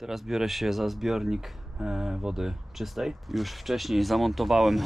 Teraz biorę się za zbiornik e, wody czystej. Już wcześniej zamontowałem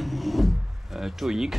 e, czujnik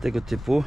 tego typu.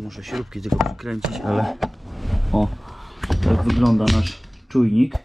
Muszę śrubki tylko przykręcić, ale o, tak wygląda nasz czujnik.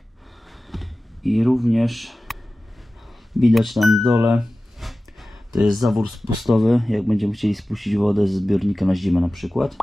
I również widać tam w dole to jest zawór spustowy, jak będziemy chcieli spuścić wodę ze zbiornika na zimę na przykład.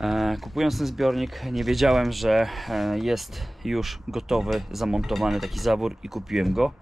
E, Kupując ten zbiornik nie wiedziałem, że e, jest już gotowy, zamontowany taki zawór i kupiłem go.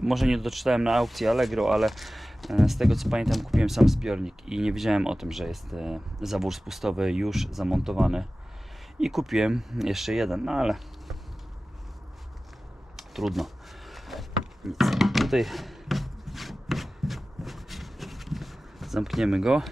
Może nie doczytałem na aukcji Allegro, ale e, z tego co pamiętam kupiłem sam zbiornik i nie wiedziałem o tym, że jest zawór spustowy już zamontowany. I kupiłem jeszcze jeden, no ale trudno. Nic. Tutaj zamkniemy go.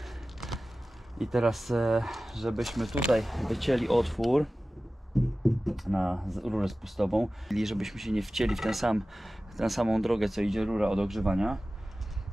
I teraz, e, żebyśmy tutaj wycięli otwór na rurę spustową, i żebyśmy się nie wcięli w ten sam, w tę samą drogę, co idzie rura od ogrzewania.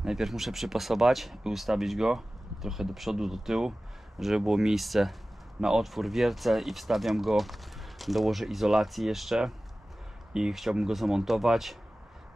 Najpierw muszę przypasować i ustawić go trochę do przodu, do tyłu, żeby było miejsce na otwór wiercę i wstawiam go, dołożę izolacji jeszcze i chciałbym go zamontować.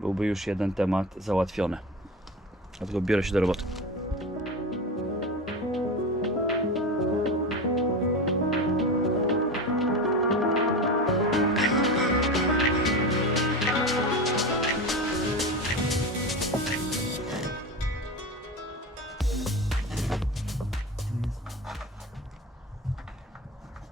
Byłby już jeden temat załatwiony. Dlatego biorę się do roboty.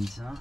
Średnica.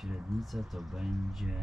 Średnica to będzie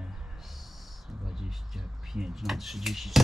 z 25, no 33.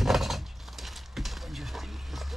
Będzie w tym miejscu.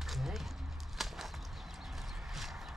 Okej.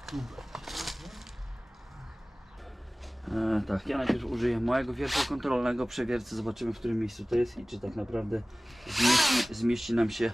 Tu będzie. E, tak, ja najpierw użyję mojego wiertła kontrolnego, przewiercę, zobaczymy w którym miejscu to jest i czy tak naprawdę zmieści, zmieści nam się,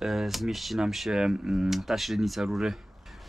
e, zmieści nam się mm, ta średnica rury,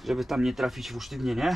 żeby tam nie trafić w usztywnienie.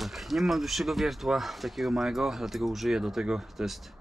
Tak, nie mam dłuższego wiertła, takiego małego, dlatego użyję do tego, to jest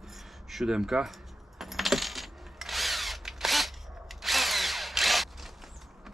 siódemka.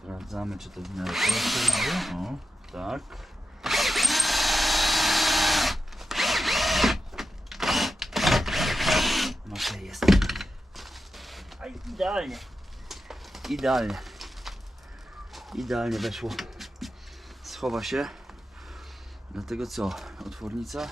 Sprawdzamy, czy to w miarę prosto idzie. O, tak. No to jest. Aj, idealnie. Idealnie. Idealnie weszło. Schowa się. Dlatego co? Otwornica.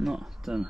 No, ten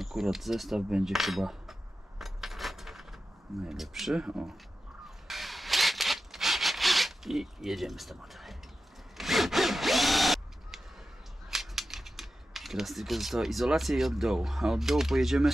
akurat zestaw będzie chyba najlepszy. O. I jedziemy z tematem. Teraz tylko została izolacja i od dołu. A od dołu pojedziemy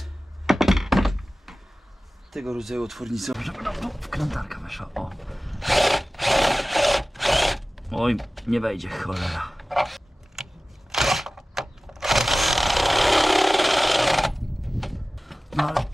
tego rodzaju otwornicą, żeby nam tu wkrętarka weszła. O. Oj, nie wejdzie, cholera. No ale...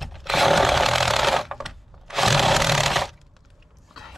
Okej.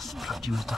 Sprawdzimy to.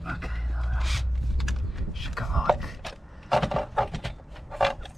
Okej, dobra. Jeszcze kawałek.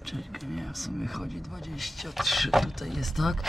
Czekaj, nie, w sumie chodzi 23. Tutaj jest tak.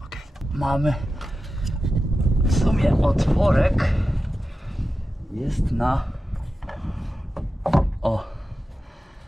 Okej, mamy w sumie otworek jest na o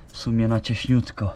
w sumie na cieśniutko.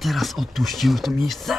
Teraz odpuścimy to miejsce.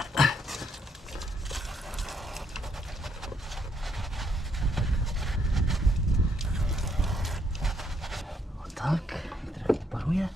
O tak trochę paruje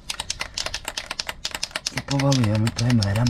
i powalujemy primerem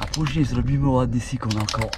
a później zrobimy ładny siko naokoło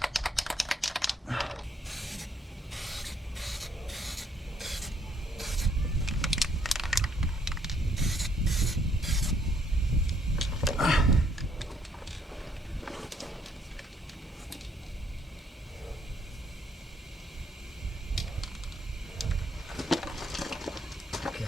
Okej.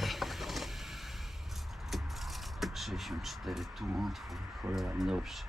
64 tu otwór, cholera, niedobrze.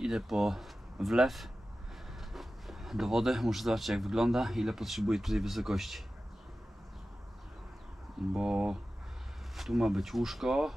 idę po wlew do wody. Muszę zobaczyć jak wygląda, ile potrzebuję tutaj wysokości. Bo tu ma być łóżko,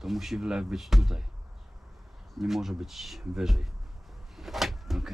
to musi wlew być tutaj. Nie może być wyżej. Ok.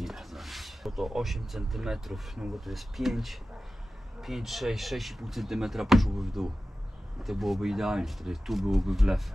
Nie, zobacz. To 8 cm, no bo to jest 5, 5, 6, 6,5 cm poszłoby w dół. I to byłoby idealnie, wtedy tu byłoby wlew.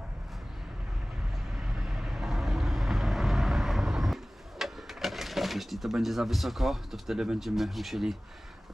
Jeśli to będzie za wysoko, to wtedy będziemy musieli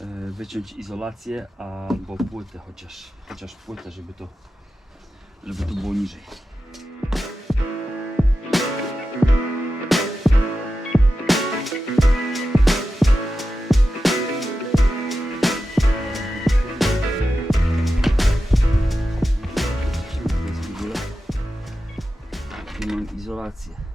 e, wyciąć izolację albo płytę, chociaż, chociaż płytę, żeby to, żeby to było niżej.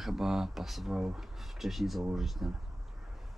Chyba pasowało wcześniej założyć ten,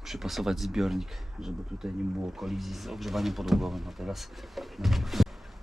przypasować zbiornik, żeby tutaj nie było kolizji z ogrzewaniem podłogowym, a teraz no,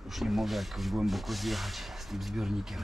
już nie mogę jakoś głęboko zjechać z tym zbiornikiem.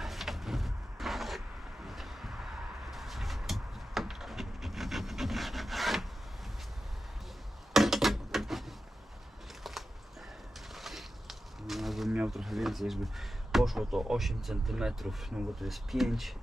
No, Jakbym miał trochę więcej, żeby poszło to 8 cm, no bo to jest 5,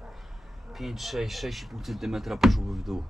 5, 6, 6,5 cm poszłoby w dół.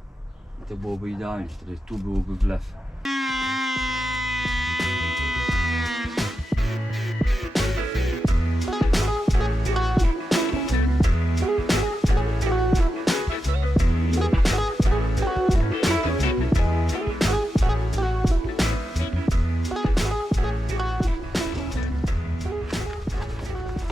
I to byłoby idealnie, wtedy tu byłoby wlew.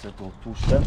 Sobie to odpuszczę.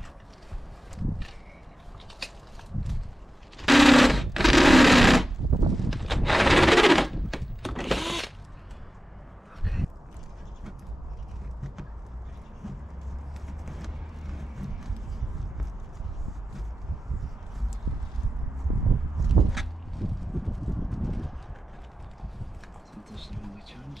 To też trzeba wyciąć.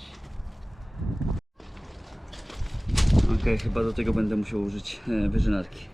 Okej, chyba do tego będę musiał użyć e, wyżynarki.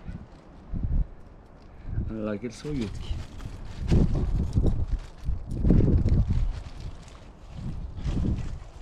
Ale lakier słoiutki.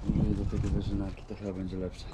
Użyję do tego wyżynarki, to chyba będzie lepsze.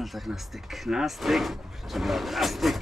No tak na styk, na styk. Na styk.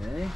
Okej.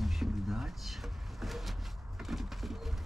Musimy dać.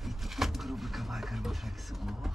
I tu gruby kawałek arboflexu. O.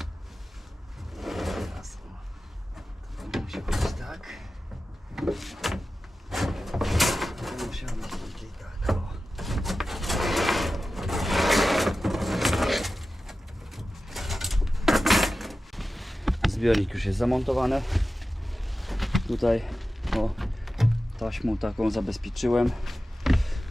Teraz o. To musi być tak. To musiało być tutaj tak. O. Zbiornik już jest zamontowany. Tutaj o taśmą taką zabezpieczyłem.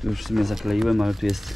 Już w sumie zakleiłem, ale tu jest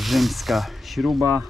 rzymska śruba.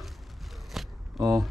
O,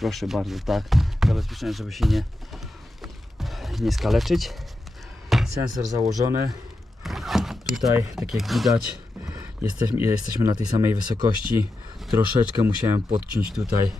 proszę bardzo, tak. Zabezpieczone, żeby się nie, nie skaleczyć. Sensor założony. Tutaj, tak jak widać, jesteśmy, jesteśmy na tej samej wysokości. Troszeczkę musiałem podciąć tutaj.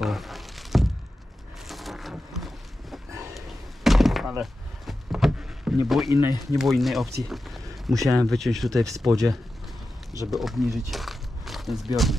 O. Ale nie było innej, nie było innej opcji. Musiałem wyciąć tutaj w spodzie, żeby obniżyć ten zbiornik.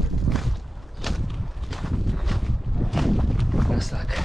Teraz tak.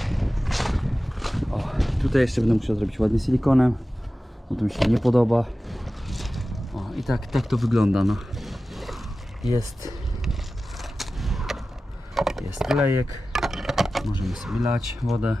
O, tutaj jeszcze będę musiał zrobić ładnie silikonem, bo to mi się nie podoba. O, i tak, tak to wygląda, no. Jest jest lejek. Możemy sobie lać wodę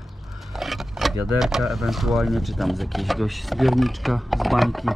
wiaderka ewentualnie, czy tam z jakiegoś zbiorniczka, z bańki.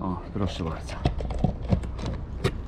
O, proszę bardzo.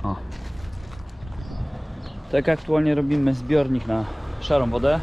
O. Tak aktualnie robimy zbiornik na szarą wodę.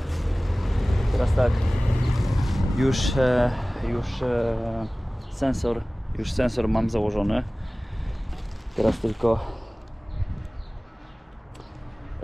Teraz tak, już, e, już e, sensor, już sensor mam założony. Teraz tylko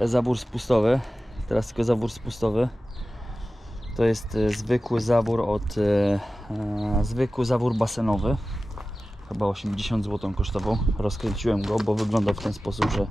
zawór spustowy. Teraz tylko zawór spustowy. To jest e, zwykły zawór od e, e, zwykły zawór basenowy. Chyba 80 zł kosztował. Rozkręciłem go, bo wygląda w ten sposób, że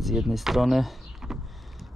z jednej strony,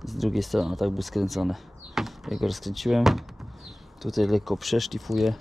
z drugiej strony tak był skręcony. Ja go rozkręciłem. Tutaj lekko przeszlifuję.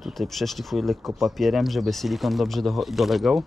Tutaj przeszlifuję lekko papierem, żeby silikon dobrze do, dolegał.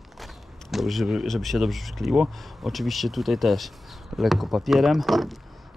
Dobrze, żeby, żeby się dobrze przykleiło. Oczywiście tutaj też lekko papierem.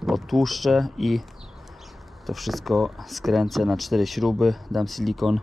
Odtłuszczę i to wszystko skręcę na cztery śruby, dam silikon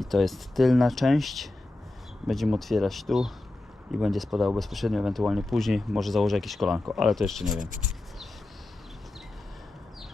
i to jest tylna część. Będziemy otwierać tu i będzie spadało bezpośrednio, ewentualnie później może założę jakieś kolanko, ale to jeszcze nie wiem.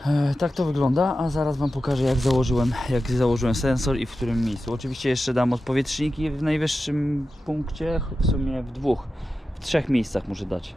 E, Tak to wygląda, a zaraz Wam pokażę jak założyłem, jak założyłem sensor i w którym miejscu. Oczywiście jeszcze dam odpowietrzniki w najwyższym punkcie, w sumie w dwóch, w trzech miejscach muszę dać,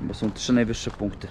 bo są trzy najwyższe punkty.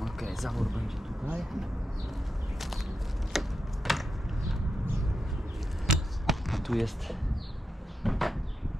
Ok, zawór będzie tutaj. A tu jest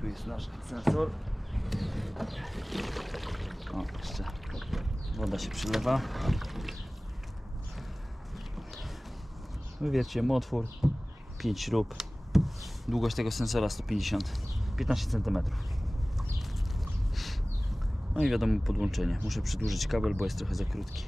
tu jest nasz sensor. O, jeszcze woda się przylewa. Wywiercie otwór 5 śrub. Długość tego sensora 150 15 cm. No i wiadomo podłączenie. Muszę przedłużyć kabel, bo jest trochę za krótki.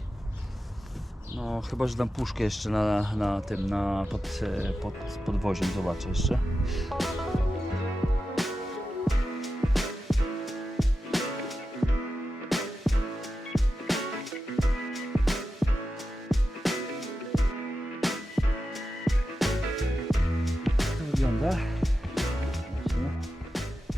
No, chyba, że dam puszkę jeszcze na, na tym, na pod, e, pod podwoziem, zobaczę jeszcze.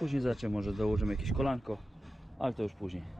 Później zaczę może dołożymy jakieś kolanko, ale to już później.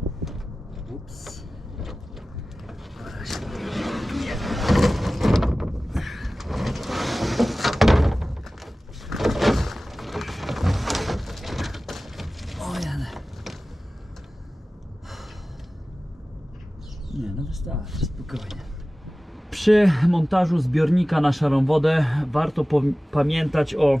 Przy montażu zbiornika na szarą wodę warto pamiętać o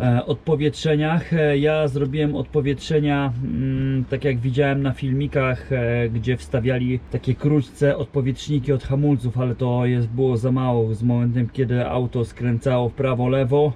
e, odpowietrzeniach. E, Ja zrobiłem odpowietrzenia, mm, tak jak widziałem na filmikach, e, gdzie wstawiali takie krótce odpowietrzniki od hamulców, ale to jest, było za mało. Z momentem, kiedy auto skręcało w prawo, lewo,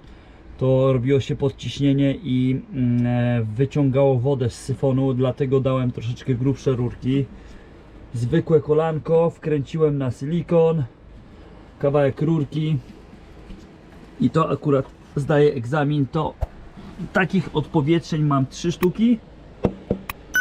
to robiło się podciśnienie i mm, wyciągało wodę z syfonu, dlatego dałem troszeczkę grubsze rurki. Zwykłe kolanko, wkręciłem na silikon, kawałek rurki i to akurat zdaje egzamin. To takich odpowietrzeń mam trzy sztuki.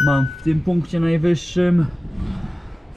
Mam w tym punkcie najwyższym,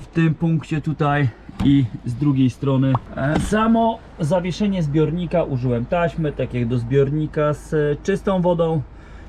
w tym punkcie tutaj i z drugiej strony. E, Samo zawieszenie zbiornika użyłem taśmy, tak jak do zbiornika z czystą wodą,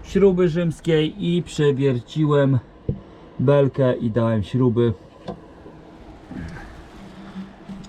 śruby rzymskiej i przewierciłem belkę i dałem śruby.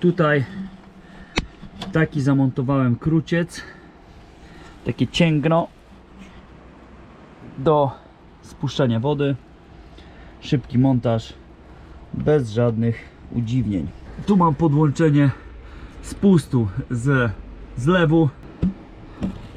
Tutaj taki zamontowałem kruciec, takie cięgno do spuszczania wody. Szybki montaż, bez żadnych udziwnień. Tu mam podłączenie spustu z zlewu.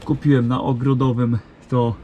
Kupiłem na ogrodowym to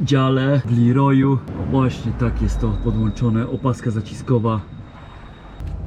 dziale w Leroyu. Właśnie tak jest to podłączone, opaska zaciskowa.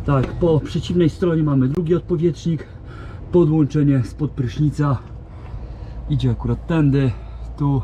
Tak, po przeciwnej stronie mamy drugi odpowietrznik, podłączenie spod prysznica. Idzie akurat tędy, tu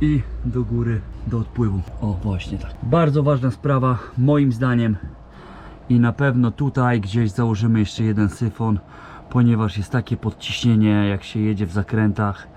i do góry, do odpływu. O, właśnie tak. Bardzo ważna sprawa, moim zdaniem. I na pewno tutaj gdzieś założymy jeszcze jeden syfon, ponieważ jest takie podciśnienie, jak się jedzie w zakrętach.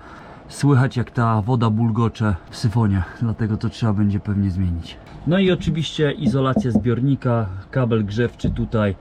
Słychać jak ta woda bulgocze w syfonie, dlatego to trzeba będzie pewnie zmienić. No i oczywiście izolacja zbiornika, kabel grzewczy tutaj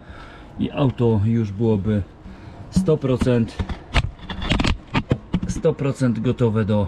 i auto już byłoby 100% 100% gotowe do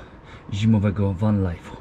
zimowego van life'u.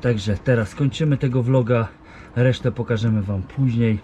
Także teraz kończymy tego vloga, resztę pokażemy Wam później.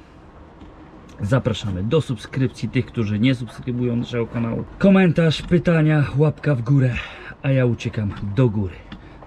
Zapraszamy do subskrypcji tych, którzy nie subskrybują naszego kanału. Komentarz, pytania, łapka w górę, a ja uciekam do góry.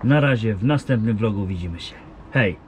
Na razie w następnym vlogu widzimy się. Hej!